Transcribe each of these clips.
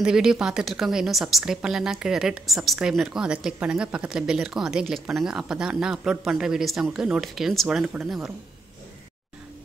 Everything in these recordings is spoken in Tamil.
இந்த வீடியோ பார்த்துட்ருக்கவங்க இன்னும் சப்ஸ்கிரைப் பண்ணலன்னா கீழே ரெட் சப்ஸ்கிரைப்னு இருக்கும். அதை கிளிக் பண்ணுங்கள் பக்கத்தில் பெல் இருக்கும். அதையும் கிளிக் பண்ணுங்கள் அப்போ தான் நான் அப்லோட் பண்ணுற வீடியோஸில் உங்களுக்கு நோட்டிஃபிகேஷன்ஸ் உடனுக்குடனே வரும்.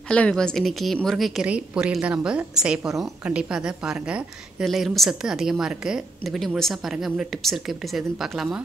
ஹலோ விவர்ஸ் இன்றைக்கி முருங்கைக்கீரை பொரியல் தான் நம்ம செய்ய போகிறோம் கண்டிப்பாக அதை பாருங்கள் இதில் இரும்பு சத்து அதிகமாக இருக்குது இந்த வீடியோ முழுசாக பாருங்கள் இன்னும் டிப்ஸ் இருக்குது எப்படி செய்யுதுன்னு பார்க்கலாமா?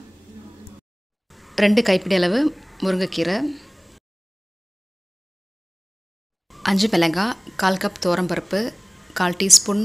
ரெண்டு கைப்பிடி அளவு முருங்கைக்கீரை. அஞ்சு மிளகாய் கால் கப் பருப்பு கால் டீஸ்பூன்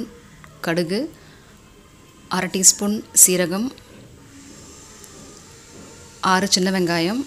கடுகு அரை டீஸ்பூன் சீரகம் ஆறு சின்ன வெங்காயம்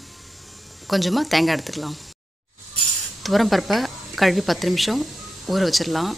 கொஞ்சமாக தேங்காய் எடுத்துக்கலாம். துவரம் பருப்பை கழுவி பத்து நிமிஷம் ஊற வச்சிடலாம்.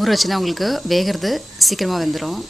ஊற வச்சுனா உங்களுக்கு வேகிறது சீக்கிரமாக வெந்துடும்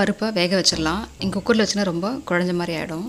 பருப்பை வேக வச்சிடலாம். இங்கே குக்கரில் வச்சுனா ரொம்ப குழஞ்ச மாதிரி ஆகிடும்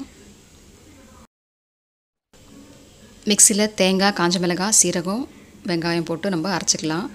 மிக்சியில் தேங்காய் காஞ்ச மிளகாய் சீரகம் வெங்காயம் போட்டு நம்ம அரைச்சிக்கலாம்.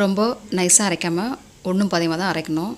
ரொம்ப நைஸாக அரைக்காமல் ஒன்றும் பதியமாக தான் அரைக்கணும்.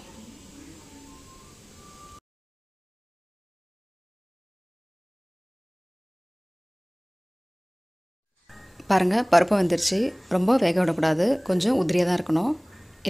பாருங்கள் பருப்பு வந்துருச்சு. ரொம்ப வேக விடக்கூடாது. கொஞ்சம் உதிரியாக தான் இருக்கணும்.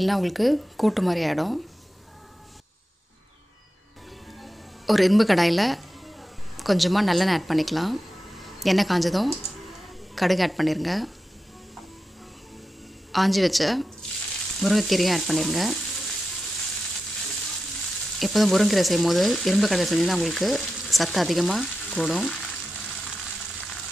எல்லாம் உங்களுக்கு கூட்டு மாதிரி ஆகிடும் ஒரு இரும்பு கடாயில் கொஞ்சமாக நல்லெண்ணெய் ஆட் பண்ணிக்கலாம். எண்ணெய் காஞ்சதும் கடுகு ஆட் பண்ணிடுங்க ஆஞ்சி வச்ச முருங்கைக்கீரையும் ஆட் பண்ணிடுங்க எப்போதும் முருங்கீரை செய்யும் போது இரும்பு கடலை செஞ்சிங்கன்னா உங்களுக்கு சத்து அதிகமாக கூடும்.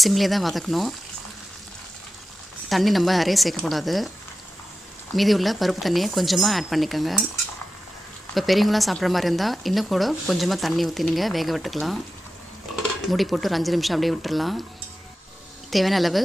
சிம்லே தான் வதக்கணும். தண்ணி நம்ம நிறைய சேர்க்கக்கூடாது. மீதி உள்ள பருப்பு தண்ணியை கொஞ்சமாக ஆட் பண்ணிக்கோங்க. இப்போ பெரியவங்களாம் சாப்பிட்ற மாதிரி இருந்தால் இன்னும் கூட கொஞ்சமாக தண்ணி ஊற்றி நீங்கள் வேக விட்டுக்கலாம். மூடி போட்டு ஒரு அஞ்சு நிமிஷம் அப்படியே விட்டுடலாம் தேவையான அளவு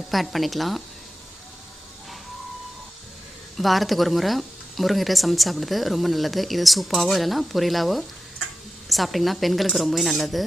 உப்பு ஆட் பண்ணிக்கலாம். வாரத்துக்கு ஒரு முறை முருங்கைக்கீரை சமைச்சு சாப்பிடுது ரொம்ப நல்லது. இது சூப்பாவோ இல்லைனா பொரியலாவோ சாப்பிட்டிங்கன்னா பெண்களுக்கு ரொம்பவே நல்லது.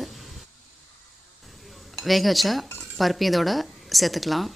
வேக வச்ச பருப்பு இதோட சேர்த்துக்கலாம்.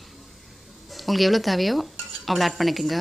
உங்களுக்கு எவ்வளோ தேவையோ அவ்வளோ ஆட் பண்ணிக்கோங்க.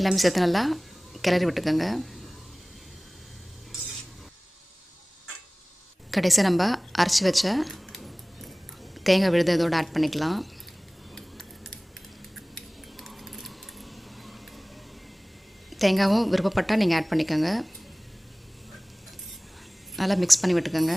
எல்லாமே சேர்த்து நல்லா கிளறி விட்டுக்கோங்க. கடைசியாக நம்ம அரைச்சி வச்ச தேங்காய் விழுத இதோடு ஆட் பண்ணிக்கலாம். தேங்காவும் விருப்பப்பட்டால் நீங்கள் ஆட் பண்ணிக்கோங்க. நல்லா மிக்ஸ் பண்ணி விட்டுக்கோங்க.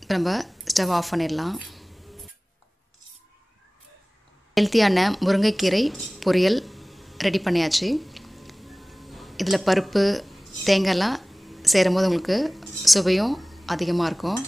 இப்போ நம்ம ஸ்டவ் ஆஃப் பண்ணிடலாம். ஹெல்த்தியான முருங்கைக்கீரை பொரியல் ரெடி பண்ணியாச்சு. இதில் பருப்பு தேங்காய்லாம் சேரும்போது உங்களுக்கு சுவையும் அதிகமாக இருக்கும்.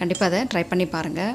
கண்டிப்பாக அதை ட்ரை பண்ணி பாருங்கள்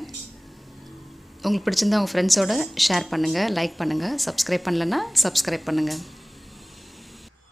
உங்களுக்கு பிடிச்சிருந்தா உங்கள் ஃப்ரெண்ட்ஸோடு ஷேர் பண்ணுங்கள் லைக் பண்ணுங்கள் சப்ஸ்கிரைப் பண்ணலன்னா சப்ஸ்கிரைப் பண்ணுங்கள்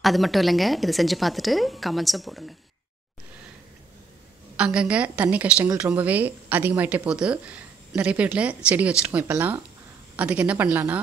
அது மட்டும் இல்லைங்க இது செஞ்சு பார்த்துட்டு கமெண்ட்ஸும் போடுங்க. அங்கங்கே தண்ணி கஷ்டங்கள் ரொம்பவே அதிகமாகிட்டே போகுது. நிறைய பேரில் செடி வச்சுருக்கோம் இப்போல்லாம். அதுக்கு என்ன பண்ணலான்னா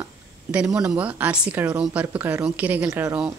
தினமும் நம்ம அரிசி கழுவுறோம் பருப்பு கழுவுறோம் கீரைகள் கழுவுறோம்.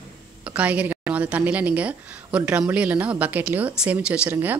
காய்கறி கழுவுறோம் அந்த தண்ணியில் நீங்கள் ஒரு ட்ரம்லேயோ இல்லைன்னா பக்கெட்லேயோ சேமித்து வச்சுருங்க.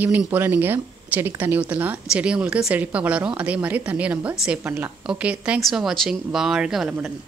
ஈவினிங் போல் நீங்கள் செடிக்கு தண்ணி ஊற்றலாம் செடி உங்களுக்கு செழிப்பாக வளரும். அதே மாதிரி தண்ணியை நம்ம சேவ் பண்ணலாம். ஓகே தேங்க்ஸ் ஃபார் வாட்சிங் வாழ்க வளமுடன்.